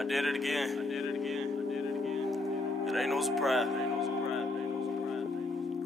I did it again. I did it again. I did it again. It ain't no surprise. Ain't no surprise. Ain't no surprise.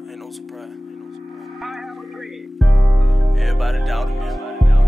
Ain't no surprise. Ain't no surprise. Everybody doubted me.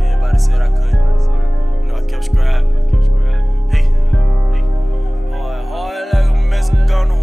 Everybody said I couldn't. You know, I kept scribing. Hey, hey. Hard, hard like a Mexicano.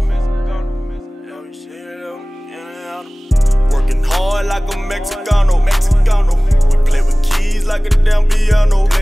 Working hard like a Mexicano. Mexicano. We play with keys like a damn piano.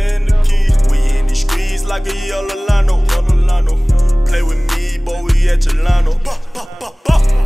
Like a yellow lano. Play with me, boy, we at Chilano.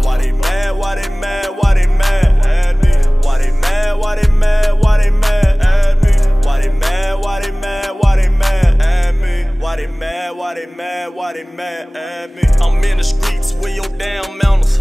Why they mad? Why they mad? Why they mad at me? Why they mad? Why they mad? Why they mad at me? Why they mad? Why they mad? Why they mad at me? Why they mad? Why they mad? Why they mad at me? I'm in the streets with your damn mounters.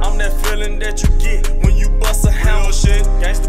I'm that feeling that you get when you bust a hound shit. Gangsta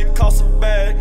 it costs a bag?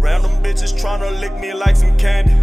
Random bitches tryna lick me like some candy.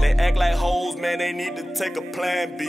They act like hoes, man, they need to take a plan B.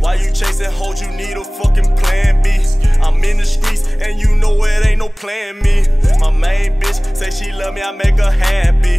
Why you chasing hoes, you need a fucking plan B. I'm in the streets and you know it ain't no plan me. My main bitch say she love me, I make her happy.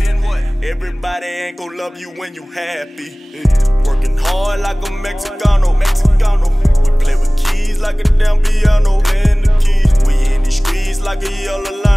Everybody ain't gon' love you when you happy. Working hard like a Mexicano, Mexicano. We play with keys like a damn piano. Playing the keys. We in these streets like a yellow lano,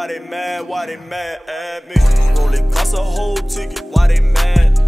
Why they mad? Why they mad at me? Rolling cost a whole ticket. Why they mad?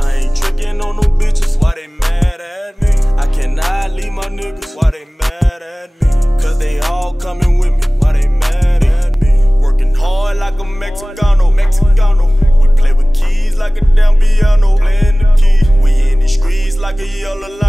I ain't tricking on no bitches. Why they mad at me? I cannot leave my niggas. Why they mad at me? Cause they all coming with me. Why they mad at me? Working hard like a Mexicano. Mexicano. We play with keys like a damn piano. Playing the keys. We in these streets like a yellow lano.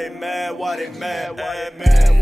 They mad? Why they mad? Why they mad?